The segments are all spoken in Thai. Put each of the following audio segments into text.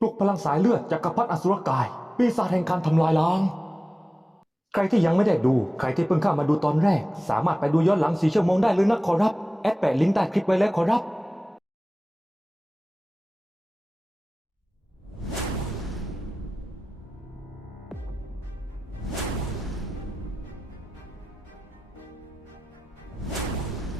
ปลุกพลังสายเลือดจากกรพรรดิอสุรกาย ปีศาจแห่งการทำลายล้าง ใครที่ยังไม่ได้ดู ใครที่เพิ่งเข้ามาดูตอนแรก สามารถไปดูย้อนหลังสีชั่วโมงได้เลยนะขอรับ แอดแปะลิงก์ใต้คลิปไว้แล้วขอรับ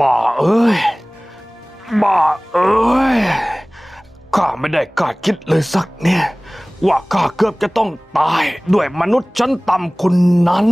บ่าเอ้ย บ่าเอ้ย ข้าไม่ได้คาดคิดเลยสักเนี่ย ว่าข้าเกือบจะต้องตายด้วยมนุษย์ชั้นต่ำคนนั้น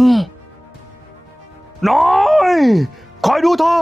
น้อย คอยดูเถอะ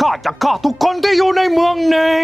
ข้าจะฆ่าทุกคนที่อยู่ในเมืองนี้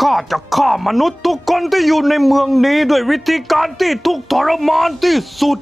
ข้าจะฆ่ามนุษย์ทุกคนที่อยู่ในเมืองนี้ด้วยวิธีการที่ทุกทรมานที่สุด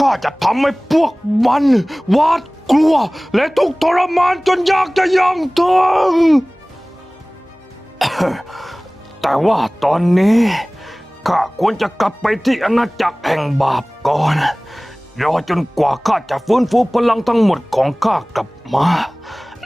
ข้าจะทำให้พวกมันหวาดกลัว และทุกทรมานจนอยากจะยอมทนแต่ว่าตอนนี้ข้าควรจะกลับไปที่อาณาจักรแห่งบาปก่อนรอจนกว่าข้าจะฟื้นฟูพลังทั้งหมดของข้ากลับมา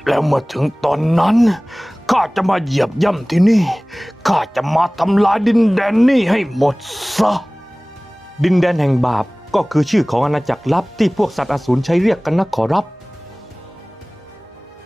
แล้วเมื่อถึงตอนนั้น ข้าจะมาเหยียบย่ำที่นี่ ข้าจะมาทำลายดินแดนนี่ให้หมดซะ ดินแดนแห่งบาปก็คือชื่อของอาณาจักรลับที่พวกสัตว์อสูรใช้เรียกกันนะขอรับ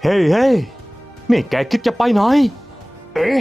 เฮ้ยเฮ้ยนี่แกคิดจะไปไหน เอ๊ะ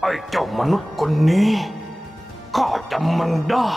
ไอ้เจ้ามนุษย์คนนี้ ข้าจำมันได้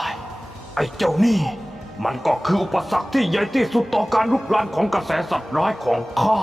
ไอ้เจ้านี่ มันก็คืออุปสรรคที่ใหญ่ที่สุดต่อการลุกรานของกระแสสัตว์ร้ายของข้า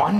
มัน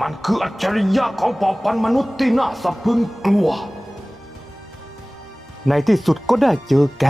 มันคืออัจฉริยะของเผ่าพันธุ์มนุษย์ที่น่าสะพรึงกลัว ในที่สุดก็ได้เจอแก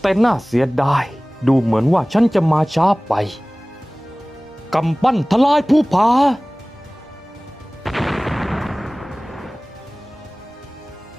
แต่น่าเสียดาย ดูเหมือนว่าฉันจะมาช้าไป กำปั้นทลายภูผา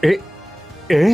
เอ๊ะ เอ๊ะ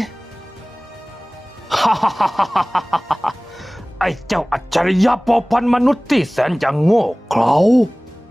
ไอ้เจ้าอัจฉริยะเผ่าพันมนุษย์ที่แสนจะโง่เขลา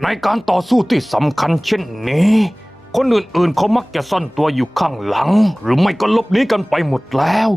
ในการต่อสู้ที่สำคัญเช่นนี้ คนอื่นๆเขามักจะซ่อนตัวอยู่ข้างหลัง หรือไม่ก็ลบหนีกันไปหมดแล้ว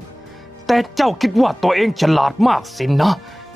แต่เจ้าคิดว่าตัวเองฉลาดมากสินะ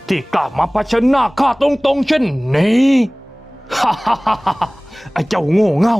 ที่กล้ามาเผชิญหน้าข้าตรงๆ เช่นนี้ไอ้เจ้าโง่เง่า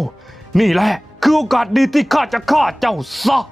นี่แหละ คือโอกาสดีที่ข้าจะฆ่าเจ้าซะ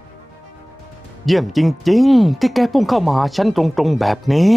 เยี่ยมจริง ๆ ที่แกพุ่งเข้ามาหาฉันตรงๆแบบนี้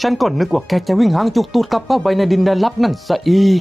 ฉันก็นึกว่าแกจะวิ่งหางจุกตูดกลับเข้าไปในดินแดนลับนั่นซะอีก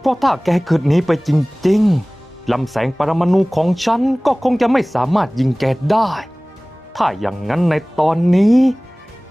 เพราะถ้าแกขืดหนีไปจริง ๆลำแสงปรมาณูของฉันก็คงจะไม่สามารถยิงแกได้ ถ้าอย่างนั้นในตอนนี้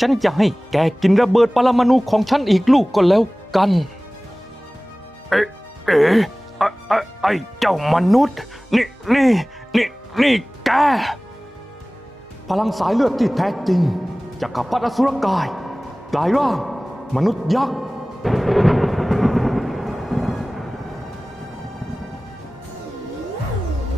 ฉันจะให้แกกินระเบิดปรมาณูของฉันอีกลูกก็แล้วกัน เอ๊ะเอ๊ะไอ้ไอ้ไอ้เจ้ามนุษย์ นี่นี่นี่นี่แก พลังสายเลือดที่แท้จริงจากขับพัดอสุรกายกลายร่าง มนุษย์ยักษ์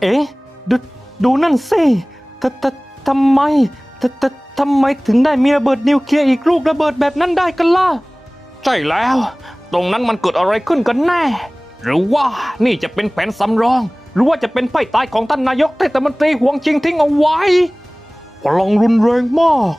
เอ๊ะดูดูนั่นสิทททำไมทททำไมถึงได้มีระเบิดนิวเคลียร์อีกลูกระเบิดแบบนั้นได้กันล่ะ ใช่แล้ว ตรงนั้นมันเกิดอะไรขึ้นกันแน่ หรือว่านี่จะเป็นแผนสำรอง หรือว่าจะเป็นไพ่ตายของท่านนายกเทศมนตรีหวงชิงทิ้งเอาไว้พลังรุนแรงมาก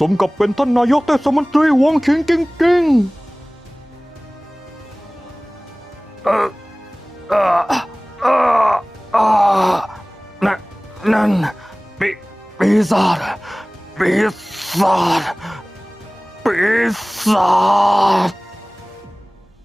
สมกับเป็นท่านนายกเทศมนตรีหวงขิงจริงเออเออเออเออนั่นนั่นปีปีศาจปีศาจปีศาจ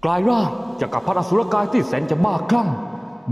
กลายร่างจากกับพระอสุรกายที่แสนจะบ้าคลั่ง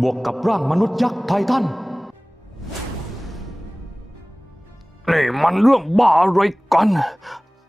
บวกกับร่างมนุษย์ยักษ์ไททันนี่มันเรื่องบ้าอะไรกัน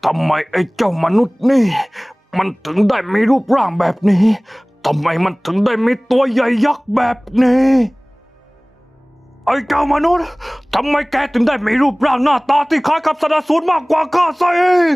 ทำไมไอ้เจ้ามนุษย์นี่ มันถึงได้มีรูปร่างแบบนี้ทำไมมันถึงได้มีตัวใหญ่ยักษ์แบบนี้ ไอ้เจ้ามนุษย์ทำไมแกถึงได้มีรูปร่างหน้าตาที่คล้ายกับสัตว์สูรมากกว่าข้าซะอีก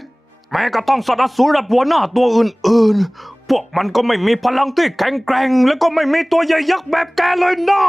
แม้กระทั่งสัตว์สูรแบบหัวหน้าตัวอื่นๆ พวกมันก็ไม่มีพลังที่แข็งแกร่ง แล้วก็ไม่มีตัวใหญ่ยักษ์แบบแกเลยนะ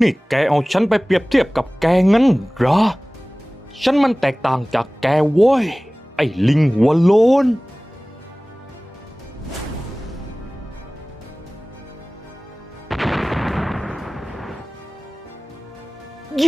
นี่แกเอาฉันไปเปรียบเทียบกับแกงั้นเหรอ ฉันมันแตกต่างจากแกโว้ย ไอ้ลิงหัวโลน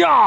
ย่า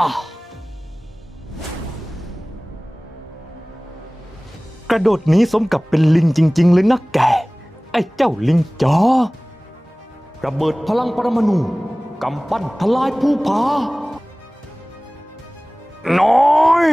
กระโดดหนีสมกับเป็นลิงจริง ๆ เลยนะแก ไอ้เจ้าลิงจอ ระเบิดพลังปรมาณูกำปั้นทลายผู้ผา น้อย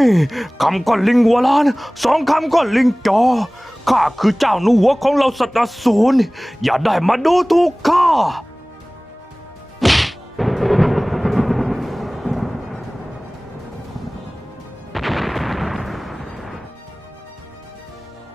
คำก็ลิงหัวล้าน สองคำก็ลิงจอ ข้าคือเจ้าหนูหัวของเราสัตว์อสูรอย่าได้มาดูถูกข้า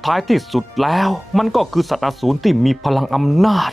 ท้ายที่สุดแล้ว มันก็คือสัตว์อสูรที่มีพลังอำนาจ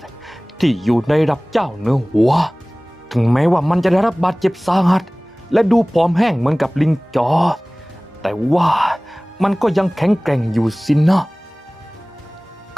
ที่อยู่ในระดับเจ้าเนื้อหัว ถึงแม้ว่ามันจะได้รับบาดเจ็บสาหัส และดูผอมแห้งเหมือนกับลิงจอ แต่ว่ามันก็ยังแข็งแกร่งอยู่สินะ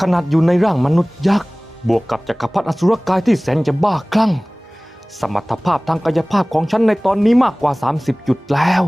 ขนาดอยู่ในร่างมนุษย์ยักษ์ บวกกับจักรพรรดิอสุรกายที่แสนจะบ้าคลั่ง สมรรถภาพทางกายภาพของฉันในตอนนี้มากกว่า 30 จุดแล้ว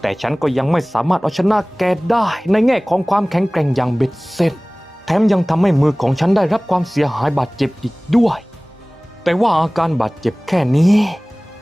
แต่ฉันก็ยังไม่สามารถเอาชนะแกได้ในแง่ของความแข็งแกร่งอย่างเบ็ดเสร็จ แถมยังทำให้มือของฉันได้รับความเสียหายบาดเจ็บอีกด้วย แต่ว่าอาการบาดเจ็บแค่นี้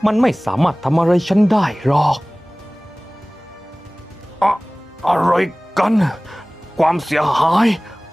มันไม่สามารถทำอะไรฉันได้หรอกอะอะไรกัน ความเสียหาย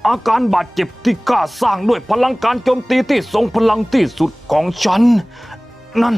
อาการบาดเจ็บที่กล้าสร้างด้วยพลังการโจมตีที่ทรงพลังที่สุดของฉัน นั่น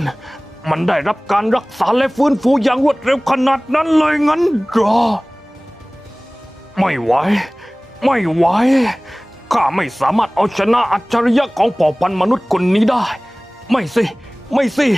มันได้รับการรักษาและฟื้นฟูอย่างรวดเร็วขนาดนั้นเลยงั้นเหรอ ไม่ไหว ไม่ไหว ข้าไม่สามารถเอาชนะอัจฉริยะของเผ่าพันธุ์มนุษย์คนนี้ได้ ไม่สิ ไม่สิ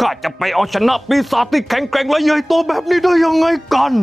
ข้าจะไปเอาชนะปีศาจที่แข็งแกร่งและใหญ่โตแบบนี้ได้ยังไงกัน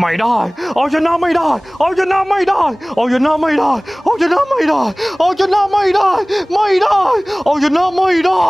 ไม่ได้ เอาชนะไม่ได้ เอาชนะไม่ได้ เอาชนะไม่ได้ เอาชนะไม่ได้ เอาชนะไม่ได้ ไม่ได้ เอาชนะไม่ได้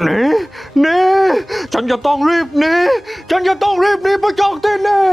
หนีหนีฉันจะต้องรีบหนีฉันจะต้องรีบหนีไปจากที่นี่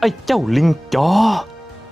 ไอ้เจ้าลิงจอ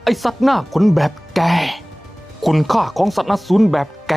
ไอ้สัตว์หน้าขนแบบแก คุณค่าของสัตว์อสูรแบบแก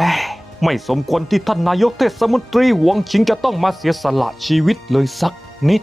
ไม่สมควรที่ท่านนายกเทศมนตรีหวงชิงจะต้องมาเสียสละชีวิตเลยสักนิด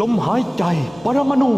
ลมหายใจปรมาณู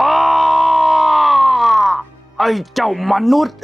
อ้าไอ้เจ้ามนุษย์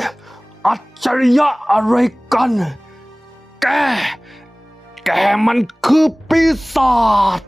อัจฉริยะอะไรกัน แก แกมันคือปีศาจ